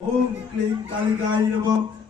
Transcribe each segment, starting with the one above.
ওম ক্লিং কালিকায় নম।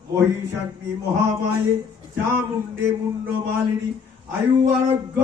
মহিষাগ্নি মহামায়ে, চামুণ্ডে মুন্ড মালিনী, আয়ু আরোগ্য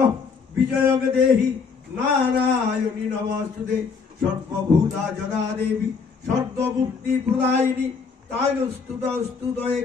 বিজয়গ দেহি নারায়ণী নমস্তুতে। সর্বভূতা জগা দেবী সর্বমুক্তি প্রদায়িনী তাই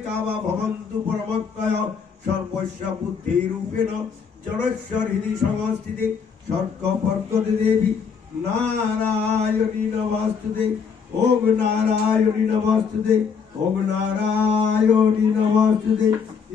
কাবা ভবন্তু পরমক্ষয়, সর্বস্ব বুদ্ধি রূপেণ জড়স্ব হৃদি সংস্থিতে স্বর্গ পর্গতে দেবী, নারায়ণী নমস্তুতে। ওম नारायणी नमस्ते ওম নারায়ণী নমস্তুতে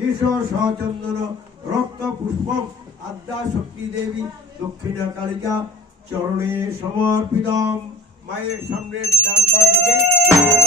ঈশ্বর সচন্দন রক্ত পুষ্পম আদ্যা শক্তি দেবী দক্ষিণা কালিকা চরণে সমর্পিতম মায়ের সামনের ডান পা দিকে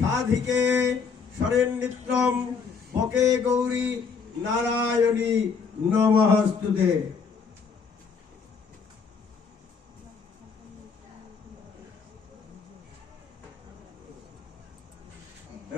সাধিকে শরণ্যিত্রম। বকে গৌরী নারায়ণী নমস্তুতে।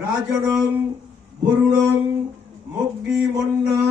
রাজনং, বরুণং, মগ্নিমন্না,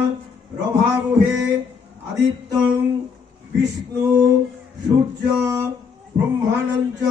রভামুহে, আদিত্যং, বিষ্ণু, সূর্য, ব্রহ্মানঞ্চ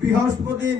বৃহস্পতি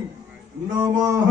নমঃ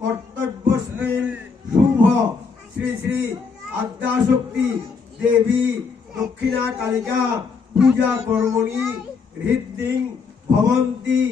কর্তব্যশ্রীন শুভ শ্রী শ্রী আদ্যাশক্তি দেবী দক্ষিণা কালিকা পূজা কর্মণি হৃদ্দিং ভবন্তি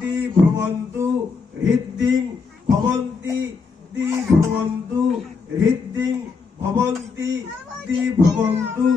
দি ভ্রমন্তু হৃদ্দিং ভবন্তি দি ভ্রমন্তু হৃদ্দিং ভবন্তি দি ভবন্তু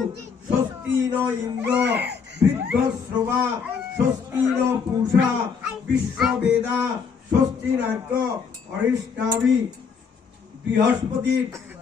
স্বস্তি ন ইন্দ্র বৃদ্ধশ্রবা স্বস্তি ন পূষা বিশ্ববেদা স্বস্তি নার্ক অরিষ্টাবি বৃহস্পতি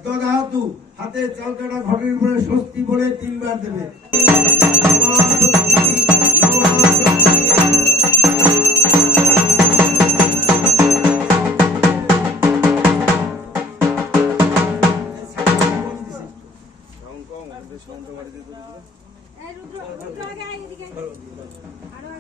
দদাতু হাতে চালকাটা ঘরের উপরে স্বস্তি বলে তিনবার দেবে।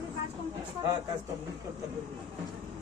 কাজ কমপ্লিট কর। কতগুলো খেতে দেয়নি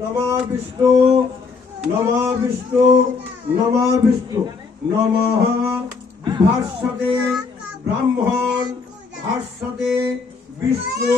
নম বিষ্ণু নম বিষ্ণু নম বিষ্ণু নম ভাস্বতে ব্রাহ্মণ ভাস্বতে বিষ্ণু,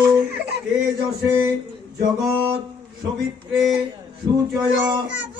তেজসে জগৎ, সবিত্রে সুচয়,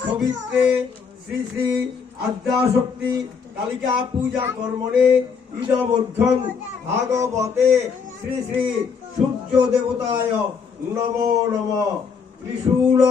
সবিত্রে শ্রী শ্রী আদ্যাশক্তি কালিকা পূজা কর্মণে ইদমধ্যং ভাগবতে শ্রী শ্রী সূর্য দেবতায় নমো নম। ত্রিশূল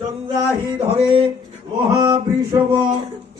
চন্দ্রাহি ধরে মহাবৃষভ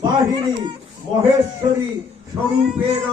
বাহিনী মহেশ্বরী স্বরূপেণ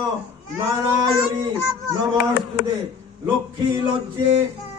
নারায়ণী নমস্তুতে। লক্ষ্মী লজ্জে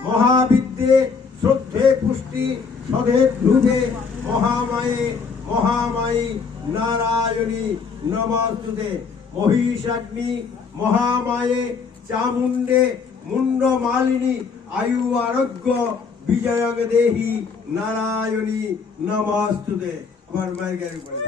মহাবিদ্যে শ্রদ্ধে পুষ্টি সধে ধ্রুবে মহামায়ে মহামায়ী নারায়ণী নমস্তুতে। মহিষাগ্নি মহামায়ে চামুণ্ডে মুন্ড মালিনী আয়ু আরোগ্য বিজয়গ দেহি নারায়ণী নমস্তুতে আমার মায়ের গাড়ি পড়ে।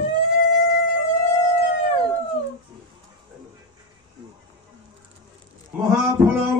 মহাফলম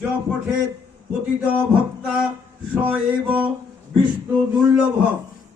য পঠেত পতিত ভক্তা স এব বিষ্ণু দুর্লভ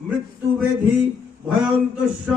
মৃত্যুবেধি ভয়ন্তস্য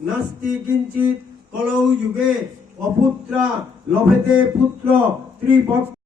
নাস্তি কিঞ্চিত কলৌ যুগে অপুত্রা লভেতে পুত্র ত্রিপক্ষ